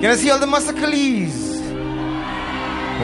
Can I see all the Masakalis?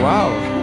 Wow.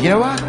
You know what?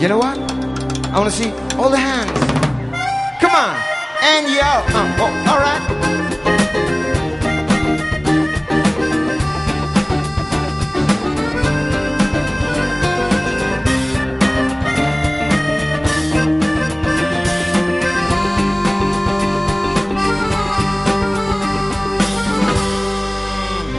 You know what? I want to see all the hands. Come on. And yo. Oh, uh, oh, all right.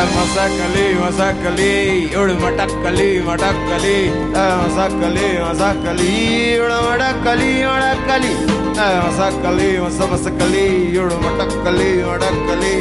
सकली मसकली, उड़ मटकली मटकली मसकली मसकली, उड़ मटकली मटकली मसकली मसकली उड़ मटकली मटकली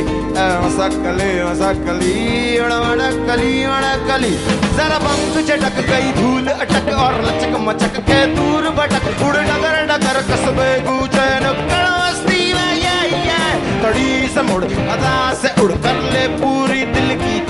मसकली मसकली, उड़ मटकली मटकली। जरा बम तुझे गई, धूल अटक और लचक मचक के दूर भटक। उड़ डगर डगर कसबे गूंजे नुक्कड़ मस्ती में ये ये। थोड़ी से मुड़, अदा से उड़ कर ले पूरा।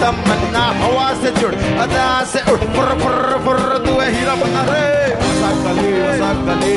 तमन्ना हवा से जुड़, अदा से उड़, फुर फुर फुर तू है हीरा बना रे। मसा गले मसा गले,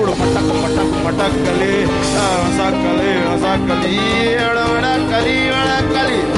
उड़, पटक पटक पटक गले। हाँ, मसा गले मसा गली अड़ कली बड़ा कली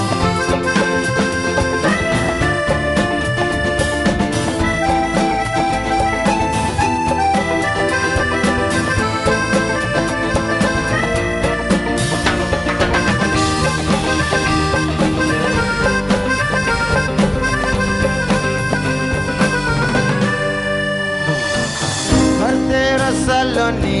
सलोनी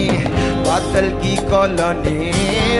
बादल की कॉलोनी।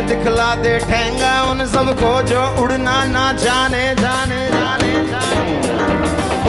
दिखला दे ठेंगा उन सबको जो उड़ना ना जाने जाने जाने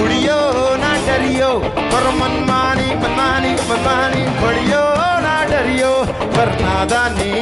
उड़ियो ना डरियो, पर मनमानी मनमानी मनमानी बढ़ियो ना डरियो, पर नादानी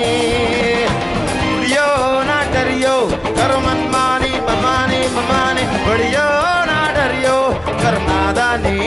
उड़ियो ना डरियो कर मनमानी मनमानी मनमानी बढ़ियो ना डरियो कर नादानी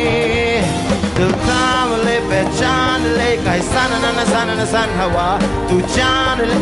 Kai kaisana na na sana na san hawa. Tu chanale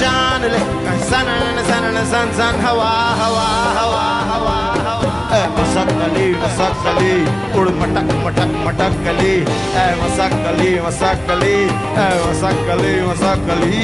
Kai kaisana na na sana na san san hawa hawa hawa hawa hawa. Eh, masakali masakali ur matak matak matak kali ay eh, masakali masakali ay eh, masakali masakali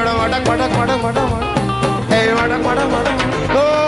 ur matak matak matak matak ay matak matak matak. Oh.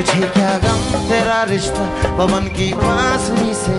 तुझे क्या गम? तेरा रिश्ता पवन की बांसुरी से,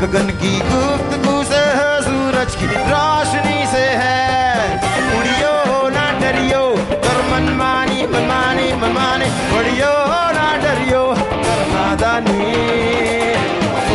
गगन की गुफ्तगू से है, सूरज की रोशनी से है। उड़ियो ना डरियो, कर मनमानी मनमानी मनमानी बढ़ियो ना डरियो, कर नादानी।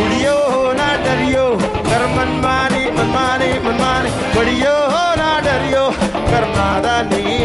उड़ियो ना डरियो, कर मनमानी मनमानी मनमानी बढ़ियो ना डरियो, कर नादानी।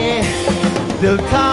दिल कैसा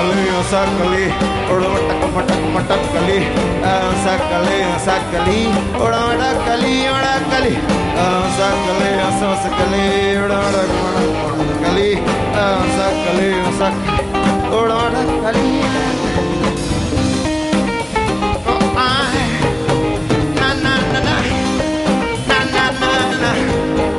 sakali sakali odavattak matak matak kali sakali sakali odavattak kali odakali sakali sakali odavattak matak matak kali sakali sak odavattak kali